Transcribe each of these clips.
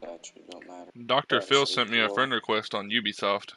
Gotcha, don't matter. Dr. That's Phil so sent me a friend request on Ubisoft.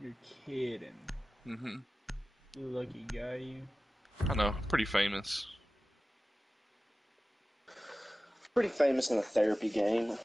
You're kidding. Mm-hmm. You lucky guy, you. I know, pretty famous. Pretty famous in the therapy game.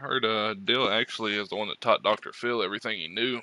Heard uh, Dill actually is the one that taught Dr. Phil everything he knew. Is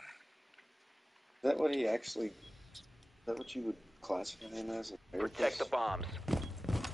that what he actually? Is that what you would classify him as? Protect the bombs.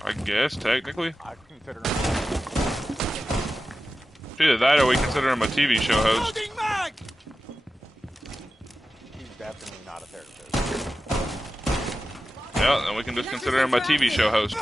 I guess, technically. I consider It's Either that or we consider him a TV show host. he's definitely not a therapist. Yeah, then we can just consider him a TV show host.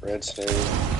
Red State.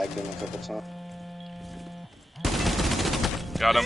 Tagged him a couple times. Got him.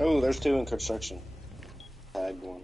Oh, there's two in construction. Tagged one.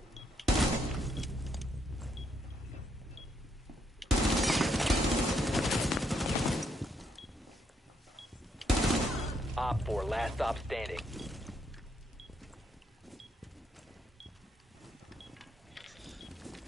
Op 4, last stop standing.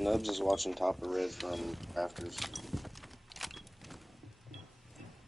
Nubs is watching top of red from rafters.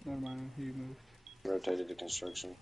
Never mind, he moved. Rotated to construction.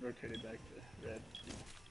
Rotated back to red.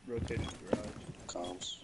Rotated to garage. Comms.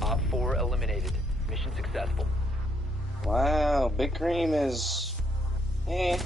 Op 4 eliminated. Mission successful. Wow, Big Cream is. Eh.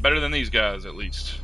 Better than these guys, at least.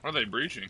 What are they breaching?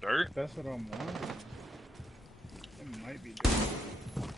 Dirt? That's what I'm wondering. It might be different.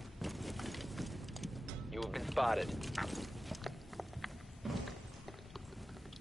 You have been spotted.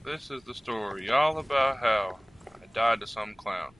This is the story all about how I died to some clown.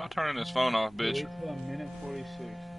Not turning this phone off, bitch. Wait till a minute 46.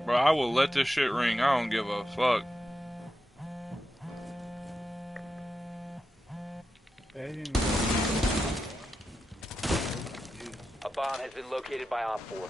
Bro, I will let this shit ring. I don't give a fuck. A bomb has been located by Op 4.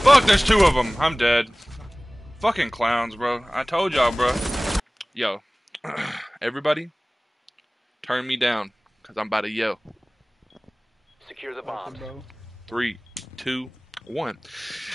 Fuck, there's two of them. I'm dead. Fucking clowns, bro. I told y'all, bro. Yo, everybody, turn me down, cause I'm about to yell. Secure the fucking bombs. Three, two, one.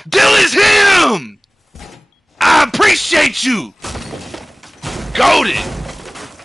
Dill is him! I appreciate you! Goaded!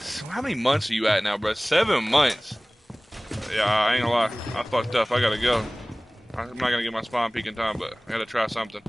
So how many months are you at now, bro? Seven months. Yeah, I ain't gonna lie. I fucked up. I gotta go. I'm not gonna get my spawn peak in time, but I gotta try something.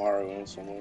Morrow in somewhere.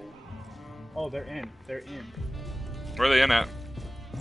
Oh, they're in. They're in. Where are they in at?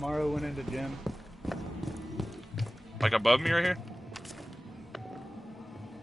Morrow went into gym. Like above me right here?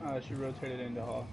Uh, she rotated into hall.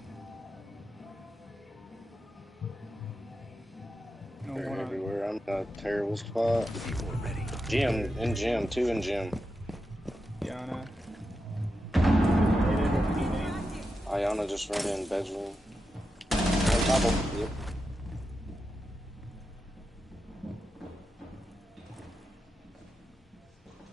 No They're one everywhere. I'm in a terrible spot. Gym, in gym, two in gym. Yana. Rotated. Ayana just ran in bedroom.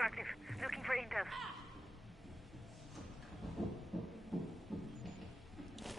Active. Looking for intel.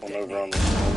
One over on this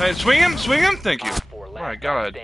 Hey, swing him, swing him. Thank you. Op 4 last My God.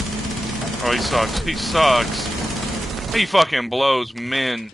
Oh, he sucks. He sucks. He fucking blows men.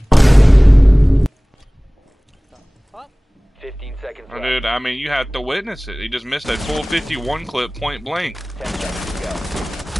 15 seconds Oh, dude, I mean, you have to witness it. He just missed a full 51 clip point blank. 10 seconds to go.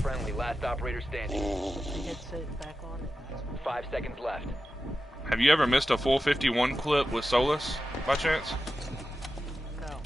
Friendly, last operator standing. headset back on it. 5 seconds left. Have you ever missed a full 51 clip with Solus, by chance? No.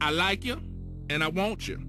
I like you and I want you.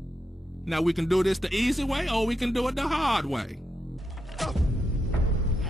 Now we can do this the easy way or we can do it the hard way.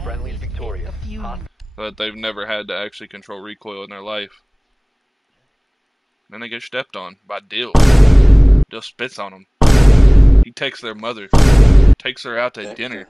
Friendly's victorious. A few. Hostile That they've never had to actually control recoil in their life. Then they get stepped on by Dill. Dill spits on them. He takes their mother, takes her out to dinner,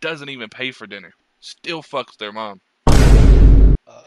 doesn't even pay for dinner, still fucks their mom, uh.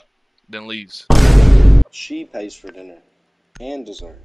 then leaves. She pays for dinner and dessert.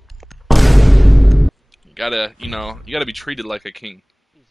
You gotta, you know, you gotta be treated like a king. Jesus.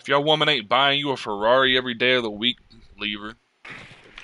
If your woman ain't buying you a Ferrari every day of the week, leave her. If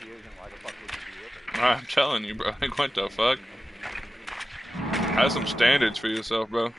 she isn't, why the fuck would you be with her? I'm telling you, bro. Like, what the fuck? Have some standards for yourself, bro. I mean,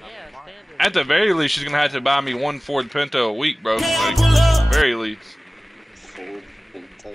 yeah, standard. At the very least, she's gonna have to buy me one Ford Pinto a week, bro. Like, very least. Ford Pinto.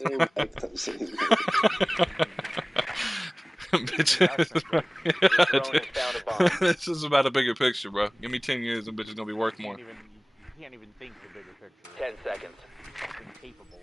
They don't make those anymore. Bitches. drone has found a bomb. this is about a bigger picture, bro. Give me 10 years and bitch is gonna be worth more. even, you can't even think the bigger picture. 10 seconds. It's incapable.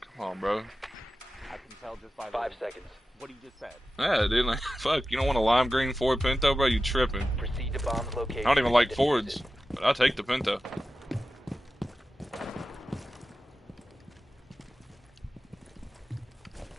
Come on, bro. I can tell just by 5 the, seconds. what he just said. Yeah, dude, like, fuck. You don't want a lime green Ford Pinto, bro? You tripping. Proceed to bomb's location. I don't even like Fords, but I'll take the Pinto.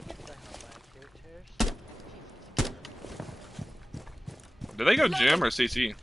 Get the hell back here, Terrace. Jesus. Did they go gym or CC?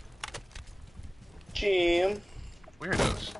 gym. Weirdos.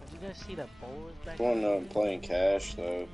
Did you guys see that bowl was back Going up and playing cash though.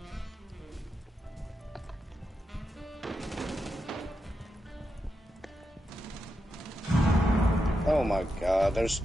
Oh my god, there's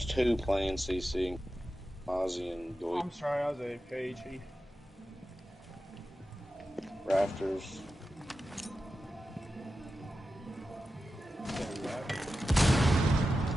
two playing CC. Ozzy and Oh, I'm sorry, I was a Chief. Rafters.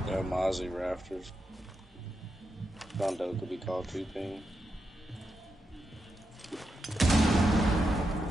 Yeah, Mozzie Rafters. Rondo could be called two ping.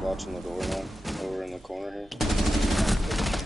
Watching the door now, over in the corner here.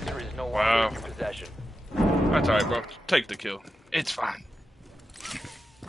There is no Wow. longer in your possession. That's alright, bro. Take the kill. It's fine.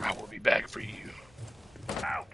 I will be back for you. Out.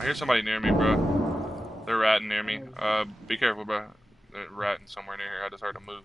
I hear somebody near me, bro. They're ratting near me. Uh, be careful, bro. They're ratting somewhere near here. I just heard them move.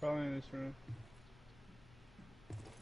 Probably in this room.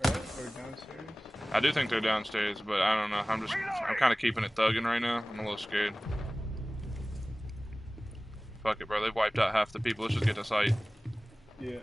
Right? Or downstairs? I do think they're downstairs, but I don't know. I'm just, I'm kind of keeping it thugging right now. I'm a little scared. Fuck it, bro. They've wiped out half the people. Let's just get to site. Yeah.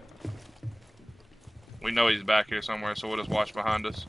We know he's back here somewhere, so we'll just watch behind us.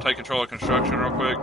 Take control of construction real quick.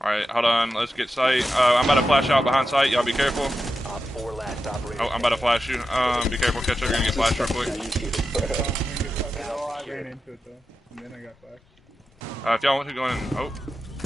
Alright, hold on. Let's get sight. Uh, I'm about to flash out behind sight. Y'all be careful. Op 4 last operator. Oh, I'm about to flash you. Um, be careful. Catch up. You're gonna get flashed real quick. I'm gonna get fucked. I ran into it though. And then I got flashed. Uh, if y'all want to go in. Oh,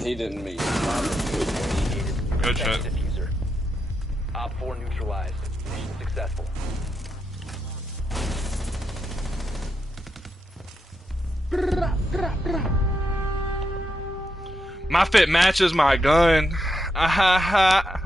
He didn't meet. good shit. Op 4 neutralized. Mission successful. My fit matches my gun. Ah ha ha.